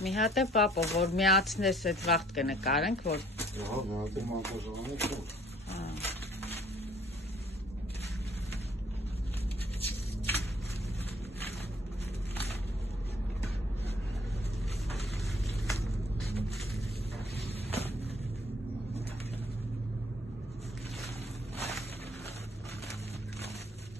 Մի հատ է պապո, որ միացնես այդ վաղտ կնկարենք, որ Ահա, գաղտնի մոնտաժանը թող։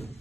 ա,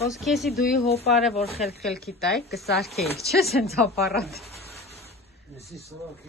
Խոսքեսի դուի հոպարը որ խելք-խելքի տայ, կսարքեիք, չէ՞ սենց ապարատ։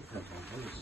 կապան, հենց։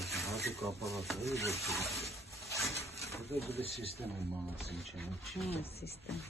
Ինչ հատուկ ապարատը, որ Դա դե սիստեմը մանացին չէ, չի։ Հա, սիստեմ։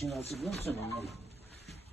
Չինացի ոնց են անում։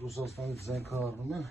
Ռուսաստանից զենքը առնում են,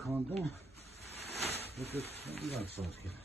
քանդում, հետո իրանք սարքեն։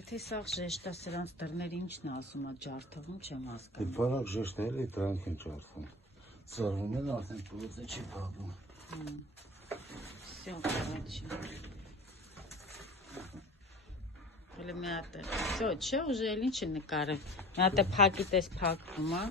Եթե սաղ ժեշտա սրանց դռներ ինչն է ասում է ջարդվում, չեմ Դե հասկանում։ բարակ ժեշտ է, էլի դրանք են ճարվում Ծառվում են արդեն փողոցը չի փակվում։ Всё, короче։ Հələ մի հատ է։ Всё, չէ, ուժը էլ ինչ է նկարել։ Մի հատ է փակի տես փակվում, հա։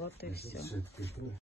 Вот и всё։ Սետ կետը